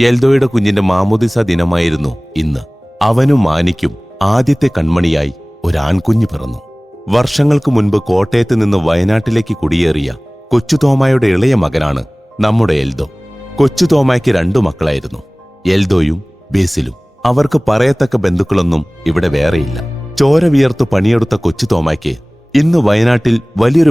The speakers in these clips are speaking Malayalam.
എൽദോയുടെ കുഞ്ഞിന്റെ മാമോദിസ ദിനമായിരുന്നു ഇന്ന്. അവനും മാനിക്കും ആദ്യത്തെ കൺമണിയായി ഒരാൺകുഞ്ഞ് പിറന്നു. വർഷങ്ങൾക്ക് മുൻപ് കോട്ടയത്ത് നിന്ന് വയനാട്ടിലേക്ക് കുടിയേറിയ കൊച്ചു തോമായുടെ ഇളയ മകനാണ് നമ്മുടെ എൽദോ. കൊച്ചു തോമായ്ക്ക് രണ്ടു മക്കളായിരുന്നു. എൽദോയും ബേസിലും. അവർക്ക് പറയത്തക്ക ബന്ധുക്കളൊന്നും ഇവിടെ വേറെയില്ല. ചോര വിയർത്തു പണിയെടുത്ത കൊച്ചു തോമായ്ക്ക് ഇന്ന് വയനാട്ടിൽ വലിയൊരു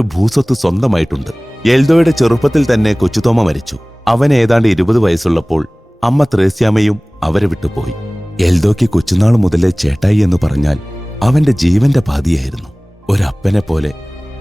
ഭൂസ്വത്ത് സ്വന്തമായിട്ടുണ്ട്. എൽദോയുടെ ചെറുപ്പത്തിൽ തന്നെ കൊച്ചുതോമ മരിച്ചു. അവൻ ഏതാണ്ട് ഇരുപത് വയസ്സുള്ളപ്പോൾ അമ്മ ത്രേസ്യാമയും അവരെ വിട്ടുപോയി. എൽദോയ്ക്ക് കൊച്ചുനാൾ മുതലേ ചേട്ടായി എന്ന് പറഞ്ഞാൽ അവന്റെ ജീവന്റെ പാതിയായിരുന്നു. ഒരപ്പനെ പോലെ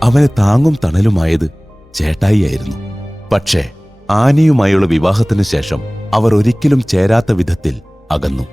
അവന് താങ്ങും തണലുമായത് ചേട്ടായിയായിരുന്നു. പക്ഷേ ആനയുമായുള്ള വിവാഹത്തിനു ശേഷം അവർ ഒരിക്കലും ചേരാത്ത വിധത്തിൽ അകന്നു.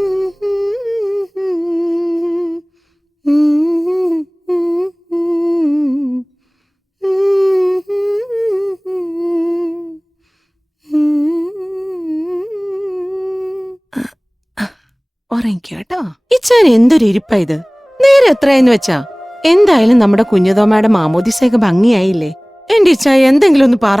ഉറങ്ങിക്കോ കേട്ടോ. ഇച്ചാൻ എന്തൊരു ഇരിപ്പാ ഇത്? നേരെ എത്രയെന്ന് വെച്ചാ എന്തായാലും നമ്മുടെ കുഞ്ഞുതോമയുടെ മാമോദിസയൊക്കെ ഭംഗിയായില്ലേ? എന്റെ ഇച്ചായ എന്തെങ്കിലും ഒന്ന് പറ.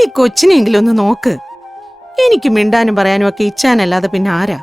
ഈ കൊച്ചിനെങ്കിലും ഒന്ന് നോക്ക്. എനിക്ക് മിണ്ടാനും പറയാനും ഒക്കെ ഇച്ചാനല്ലാതെ പിന്നെ ആരാ?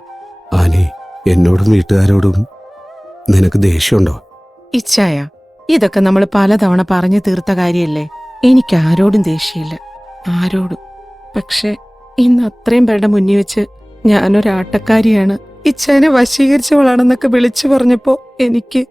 ആനി എന്നോടും വീട്ടുകാരോടും നിനക്ക് ദേഷ്യമുണ്ടോ? ഇച്ചായ ഇതൊക്കെ നമ്മൾ പലതവണ പറഞ്ഞു തീർത്ത കാര്യല്ലേ? എനിക്ക് ആരോടും ദേഷ്യമില്ല. ആരോടും. പക്ഷെ ഇന്ന് അത്രയും പേരുടെ മുന്നിൽ വെച്ച് ഞാനൊരാട്ടക്കാരിയാണ്. ഇച്ചായനെ വശീകരിച്ചവളാണെന്നൊക്കെ വിളിച്ചു പറഞ്ഞപ്പോ എനിക്ക്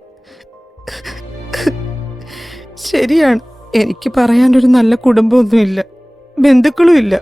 ശരിയാണ്. എനിക്ക് പറയാനൊരു നല്ല കുടുംബമൊന്നുമില്ല. ബന്ധുക്കളും ഇല്ല.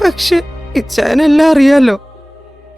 പക്ഷെ ഇച്ചായനെല്ലാം അറിയാലോ.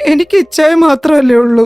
എനിക്ക് ഇച്ചായ മാത്രമല്ലേ ഉള്ളൂ.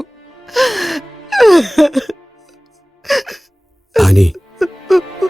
ആനി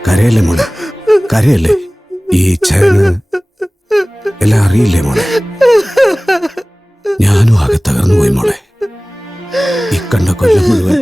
കരയല്ലേ മോളെ? കരയല്ലേ? ഈ ചേന് എല്ലാം അറിയില്ലേ മോളെ? ഞാനും ആകെ തകർന്നു പോയി മോളെ. കണ്ട കൊല്ലം മുഴുവൻ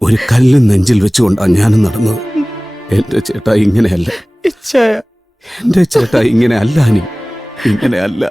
ഒരു കല്ല് നെഞ്ചിൽ വെച്ചുകൊണ്ടാ ഞാനും നടന്നത്. എന്റെ ചേട്ടാ ഇങ്ങനെയല്ല. എന്റെ ചേട്ടാ ഇങ്ങനെ അല്ല നീ ഇങ്ങനെ അല്ല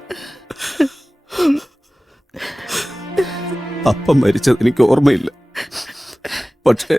അപ്പം മരിച്ചത് എനിക്ക് ഓർമ്മയില്ല. പക്ഷേ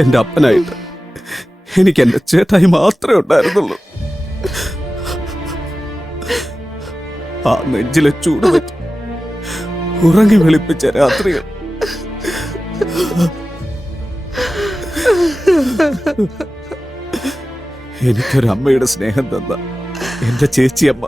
എന്റെ അപ്പനായിട്ട് എനിക്ക് എന്റെ ചേട്ടായി മാത്രമേ ഉണ്ടായിരുന്നുള്ളൂ. ആ നെഞ്ചിലെ ചൂട് പറ്റി ഉറങ്ങി വെളുപ്പിച്ച രാത്രികൾ എനിക്കൊരു അമ്മയുടെ സ്നേഹം തന്ന എന്റെ ചേച്ചിയമ്മ.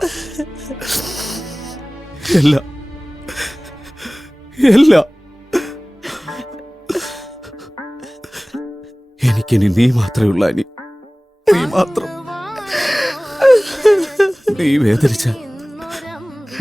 എല്ലാം. എല്ലാം. എനിക്കിനി നീ മാത്രമേ ഉള്ളൂ അനി. നീ മാത്രം. നീ വേദനിച്ച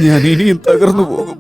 ഞാൻ ഇനിയും തകർന്നു പോകും.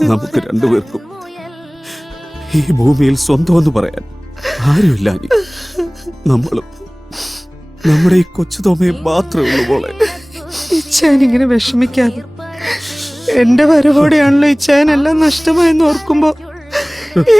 നമുക്ക് രണ്ടുപേർക്കും ഈ ഭൂമിയിൽ സ്വന്തമെന്ന് പറയാൻ ആരുമില്ല നമ്മളും നമ്മുടെ ഈ കൊച്ചു തോമയും മാത്രമേ ഉള്ളൂ പോളെ ഇങ്ങനെ വിഷമിക്കാതെ. എന്റെ വരവോടെയാണല്ലോ ഇച്ചായൻ എല്ലാം നഷ്ടമായെന്ന് ഓർക്കുമ്പോ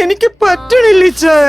എനിക്ക് പറ്റണില്ല ഇച്ചായ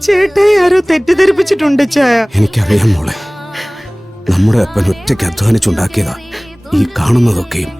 ചേട്ടായി ആരോ തെറ്റിദ്ധരിപ്പിച്ചിട്ടുണ്ട് ചായ എനിക്കറിയാം മോളെ. നമ്മുടെ അപ്പൻ ഒറ്റയ്ക്ക് അധ്വാനിച്ചുണ്ടാക്കിയതാ. ഈ കാണുന്നതൊക്കെയും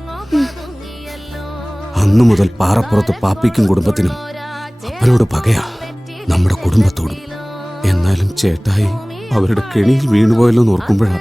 അന്നു മുതൽ പാറപ്പുറത്ത് പാപ്പിക്കും കുടുംബത്തിനും അപ്പനോട് പകയാ നമ്മുടെ കുടുംബത്തോടും. എന്നാലും ചേട്ടായി അവരുടെ കെണിയിൽ വീണുപോയല്ലോ ഓർക്കുമ്പോഴാ.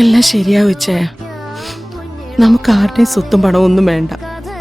എല്ലാം ശരിയാവും ഇച്ചായ നമുക്ക് ആരുടെയും സ്വത്തും പണവും ഒന്നും വേണ്ട.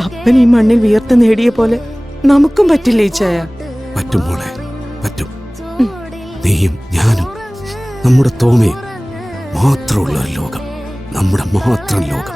അപ്പൻ ഈ മണ്ണിൽ വിയർത്ത് നേടിയ പോലെ നമുക്കും പറ്റില്ല ഇച്ചായ പറ്റും മോളെ പറ്റും. നീയും ഞാനും നമ്മുടെ തോമയും മാത്രമുള്ള ഒരു ലോകം. നമ്മുടെ മാത്രം ലോകം.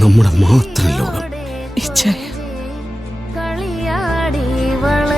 നമ്മുടെ മാത്രം ലോകം. കളിയാടി വളര്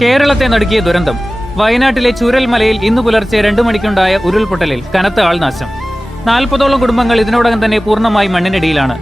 കേരളത്തെ നടുക്കിയ ദുരന്തം. വയനാട്ടിലെ ചൂരൽമലയിൽ ഇന്ന് പുലർച്ചെ രണ്ടു മണിക്കുണ്ടായ ഉരുൾപൊട്ടലിൽ കനത്ത ആൾനാശം നാൽപ്പതോളം കുടുംബങ്ങൾ ഇതിനോടകം തന്നെ പൂർണമായി മണ്ണിനടിയിലാണ്.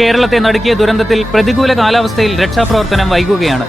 കേരളത്തെ നടുക്കിയ ദുരന്തത്തിൽ പ്രതികൂല കാലാവസ്ഥയിൽ രക്ഷാപ്രവർത്തനം വൈകുകയാണ്.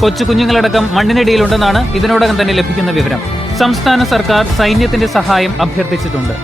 കൊച്ചു കുഞ്ഞുങ്ങളടക്കം മണ്ണിനടിയിലുണ്ടെന്നാണ് ഇതിനോടകം തന്നെ ലഭിക്കുന്ന വിവരം. സംസ്ഥാന സർക്കാർ സൈന്യത്തിന്റെ സഹായം അഭ്യർത്ഥിച്ചിട്ടുണ്ട്.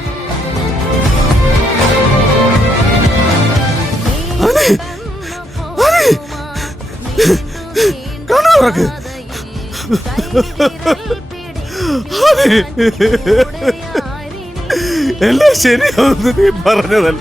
എല്ലാം ശരിയാവുന്നു നീ പറഞ്ഞതല്ല?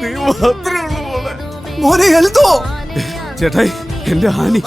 നീ മാത്രമേ ഉള്ളൂ മോളെ. മോനെ എൽദോ ചേട്ടായി എന്റെ ഹാനി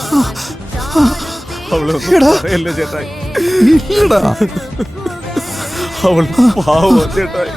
അവളൊന്നും പറയല്ല ചേട്ടായി ഇല്ലടാ. അവൾ പാവ ചേട്ടായി.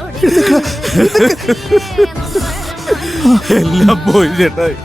എല്ലാം പോയി ചേട്ടായി.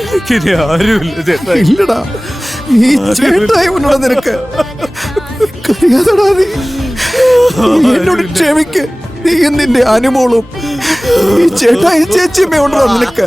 എനിക്കിനി ആരുമില്ല ചേട്ടായി. ഇല്ലടാ. ഈ ചേട്ടായി ഉന്നട നിനക്ക്. കരയാതെടാ നീ. നീ എന്നോട് ക്ഷമിക്ക്. നീയും നിന്റെ അനുമോളും. ഈ ചേട്ടായി ചേച്ചിയമ്മ ഉണ്ടോ നിനക്ക്.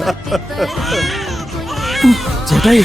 ചേട്ടായി.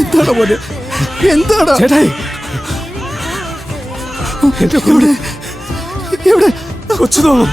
എന്താണ് എന്താണ് ചേട്ടായി. കൊച്ചു തോന്നും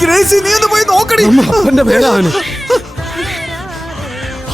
ഗ്രേസി നീ ഒന്ന് പോയി നോക്കടി. അപ്പന്റെ പേരാണ്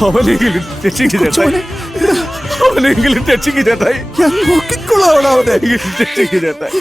അവനെങ്കിലും രക്ഷിക്ക് ചേട്ടായി. അവനെങ്കിലും രക്ഷിക്ക് ചേട്ടായി. ഞാൻ അവനെ രക്ഷിക്ക് ചേട്ടായി.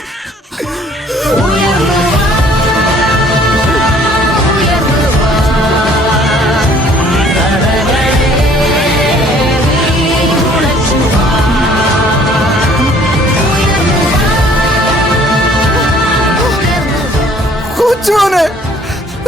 കൊച്ചുമോനെ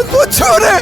കൊച്ചോനെ.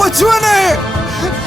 കൊച്ചുമോനെ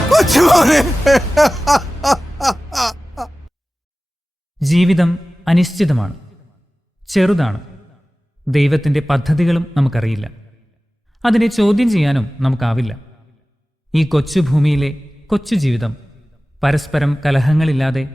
കൊച്ചുമോനെ ജീവിതം അനിശ്ചിതമാണ്. ചെറുതാണ്. ദൈവത്തിന്റെ പദ്ധതികളും നമുക്കറിയില്ല. അതിനെ ചോദ്യം ചെയ്യാനും നമുക്കാവില്ല. ഈ കൊച്ചു ഭൂമിയിലെ കൊച്ചു ജീവിതം പരസ്പരം കലഹങ്ങളില്ലാതെ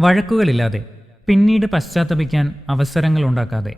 വഴക്കുകളില്ലാതെ പിന്നീട് പശ്ചാത്തപിക്കാൻ അവസരങ്ങളുണ്ടാക്കാതെ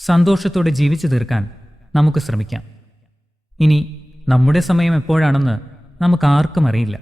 സന്തോഷത്തോടെ ജീവിച്ചു തീർക്കാൻ നമുക്ക് ശ്രമിക്കാം. ഇനി നമ്മുടെ സമയം എപ്പോഴാണെന്ന് നമുക്ക് ആർക്കും അറിയില്ല.